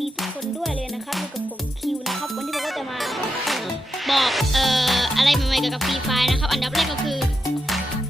ดีทุกคนด้วยเลยนะครับอยู่กับผมคิวนะครับ วันนี้ผมก็จะมาบอกเอ่ออะไรใหม่ๆเกี่ยวกับฟรีไฟนะครับ อันดับแรกก็คือ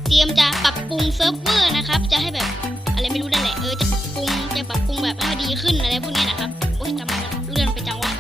เตรียมจะปรับปรุงเซิร์ฟเวอร์นะครับ จะให้แบบอะไรไม่รู้นั่นแหละเออจะปรับปรุงจะปรับปรุงแบบให้ดีขึ้นอะไรพวกนี้นะครับโอ๊ยจำไมเลื่อนไปจังวะ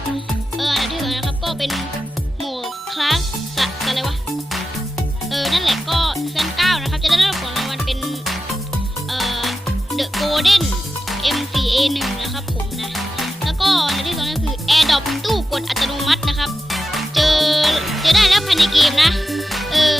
เอออันดับที่สองนะครับก็เป็นโหมดคลาสสะอะไรวะเออนั่นแหละก็เซนเก้านะครับจะได้รับของรางวัลเป็นเอ่อ The Golden M4A 1นะครับผม ก็คือ AirDrop ตู้กดอัตโนมัตินะครับ เจอเจอได้แล้วภายในเกมนะ เออ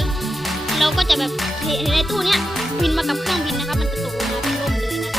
เราก็จะแบบเห็นในตู้เนี้ยบินมากับเครื่องบินนะครับ มันจะตกลงมาเป็นร่มเลยนะ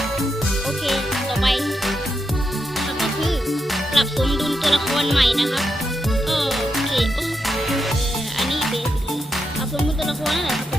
โอเค ต่อไปครับก็คือปรับสมดุลตัวละครใหม่นะครับโอเคโอ้เอออันนี้เบสิกเลยปรับสมดุลตัวละครนั่นแหละครับ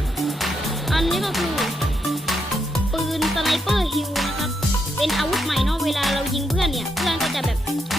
อันนี้ก็คือปืนสไนเปอร์ฮิลนะครับ เป็นอาวุธใหม่เนาะเวลาเรา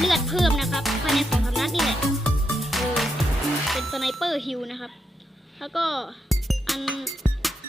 เลือดเพิ่มนะครับภายในสองสานัดนี่แหละเออเป็นสไนเปอร์ฮิลนะครับ แล้วก็อัน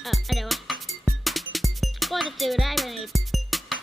เอ่ออะไรวะก็จะเจอได้ใน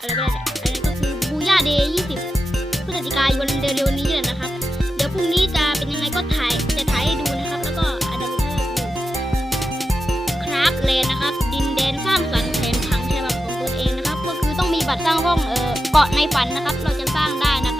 อะไรก็ได้แหละอันนี้ก็คือบูย่าเดย์20พฤศจิกายนเร็วๆนี้แหละนะครับ เดี๋ยวพรุ่งนี้จะเป็นยังไงก็ถ่ายจะถ่ายให้ดูนะครับ แล้วก็อันดับที่ห้าคือคราฟเลนนะครับ ดินแดนสร้างสรรค์แผนผังฉบับของตัวเองนะครับ ก็คือต้องมีบัตรสร้างห้องเออเกาะในฝันนะครับ เราจะสร้างได้นะครับ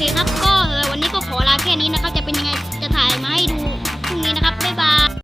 เคครับก็เออวันนี้ก็ขอลาแค่นี้นะครับจะเป็นยังไง